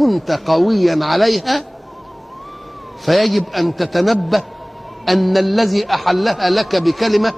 كنت قويا عليها فيجب أن تتنبه أن الذي أحلها لك بكلمة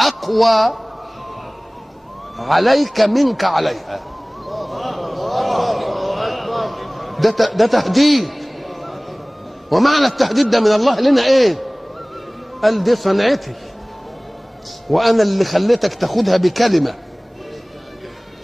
أقوى عليك منك عليها. ده ده تهديد. ومعنى التهديد ده من الله لنا إيه؟ قال دي صنعتي. وأنا اللي خليتك تاخدها بكلمة.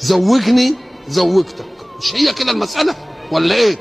زوجني زوجتك. مش هي كده المسألة؟ ولا إيه؟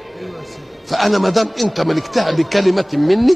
فأنا ما دام أنت ملكتها بكلمة مني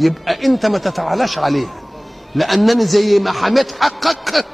يبقى أنت ما تتعالاش عليها. لأنني زي ما حميت حقك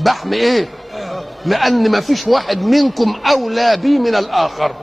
بحمي إيه؟ لأن ما فيش واحد منكم أولى بي من الآخر.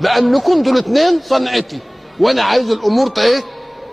لأن كنتوا الاثنين صنعتي وأنا عايز الأمور إيه؟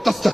تستقيم